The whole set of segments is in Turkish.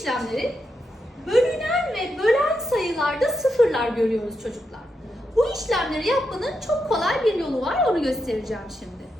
işlemleri bölünen ve bölen sayılarda sıfırlar görüyoruz çocuklar. Bu işlemleri yapmanın çok kolay bir yolu var onu göstereceğim şimdi.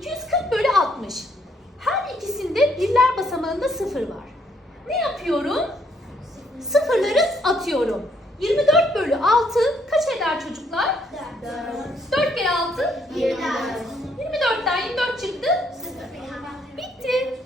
240 bölü 60. Her ikisinde birler basamağında sıfır var. Ne yapıyorum? Sıfırları atıyorum. 24 bölü 6 kaç eder çocuklar? 4 kere 6 24'ten 24 çıktı. Bitti.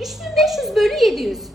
3500 bölü 700.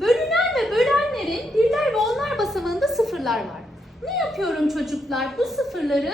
Bölünen ve bölenlerin birler ve onlar basamağında sıfırlar var. Ne yapıyorum çocuklar? Bu sıfırları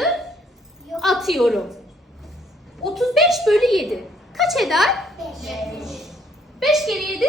atıyorum. 35 bölü 7. Kaç eder? 5 kere 7.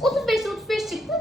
35'ten 35 çıktı.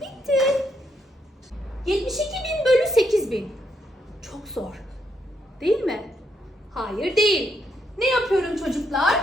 Bitti. 72 bin bölü 8 bin. Çok zor. Değil mi? Hayır değil. Ne yapıyorum çocuklar?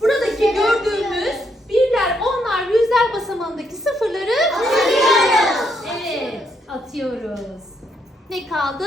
Buradaki gördüğümüz birler, onlar, yüzler basamağındaki sıfırları Atıyoruz. Evet, atıyoruz. Ne kaldı?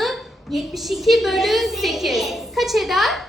72 bölü 8. Kaç eder? 9